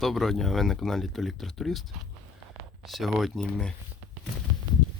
Доброго дня, ви на каналі Толік Тракторист. Сьогодні ми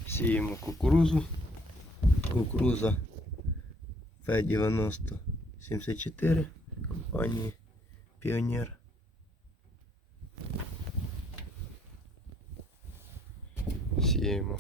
сіємо кукурузу. Кукуруза P9074 компанії Піонер. Сіємо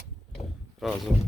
разом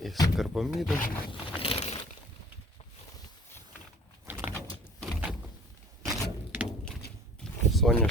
із карбамідом.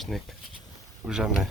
Соняшник вже ми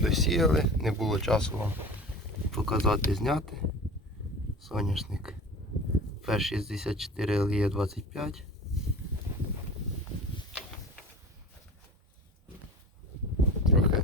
досіяли, не було часу вам показати, зняти. Соняшник P64 LE 25. Трохи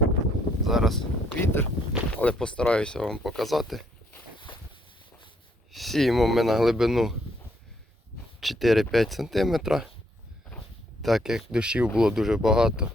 зараз вітер, але постараюся вам показати. Сіємо ми на глибину 4-5 см, так як дощів було дуже багато.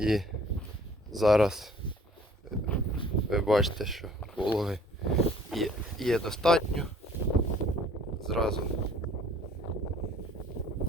І зараз ви бачите, що вологи є, є достатньо. Зразу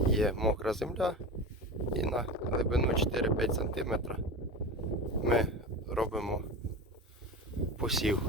є мокра земля і на глибину 4-5 см ми робимо посів.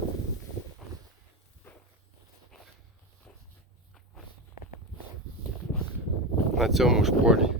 На цьому ж полі,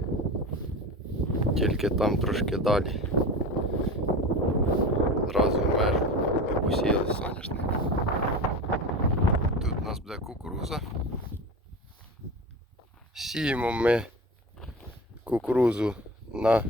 тільки там трошки далі. Зразу межу ми посіяли соняшник. Тут у нас буде кукуруза. Сіємо ми кукурузу на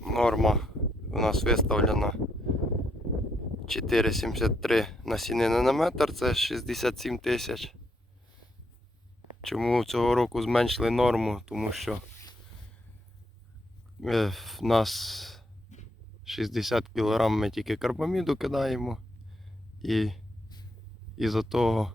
норма у нас виставлена 4,73 насінини на метр, це 67 тисяч. Чому цього року зменшили норму? Тому що Е, В нас 60 кг ми тільки карбаміду кидаємо і із-за того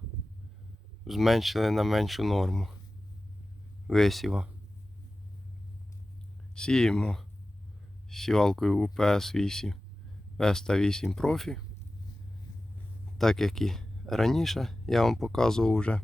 зменшили на меншу норму висіва. Сіємо сівалкою УПС 8 Веста 8 профі. Так як і раніше я вам показував вже.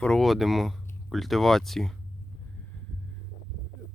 Проводимо культивацію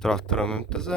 трактором МТЗ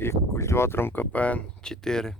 і культиватором КПН 4.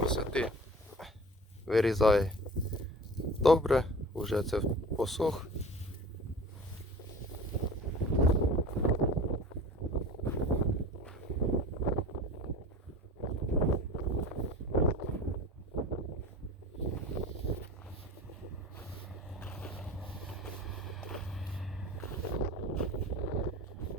Висоти вирізає добре, вже це посох.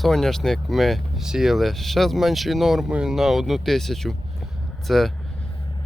Соняшник ми сіяли ще з меншою нормою на одну тисячу. Це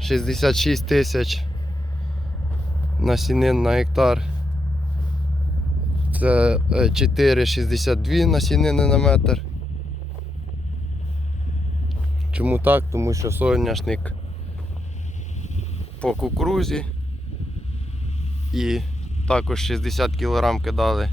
66 тисяч насінин на гектар. Це е, 4,62 насінини на метр. Чому так? Тому що соняшник по кукурузі і також 60 кг кидали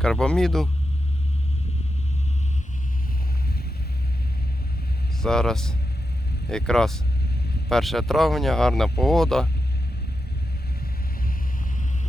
карбаміду. Зараз якраз 1 травня, гарна погода.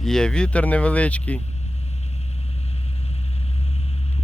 Є вітер невеличкий.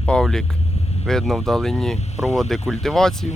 Павлік, видно, вдалині проводить культивацію.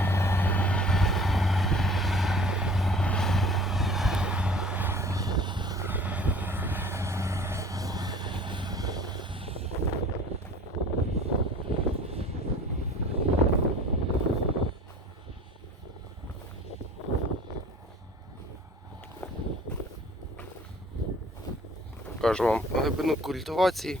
Покажу вам глибину культивації.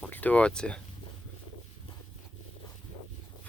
Культивація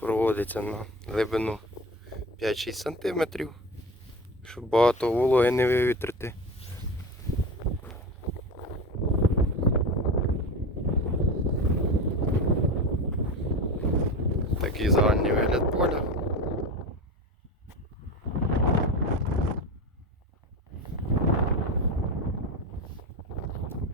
проводиться на глибину 5-6 см, щоб багато вологи не вивітрити. Такий загальний вигляд поля.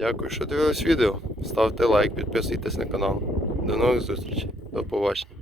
Дякую, що дивились відео. Ставте лайк, підписуйтесь на канал. До нових зустрічей. До побачення.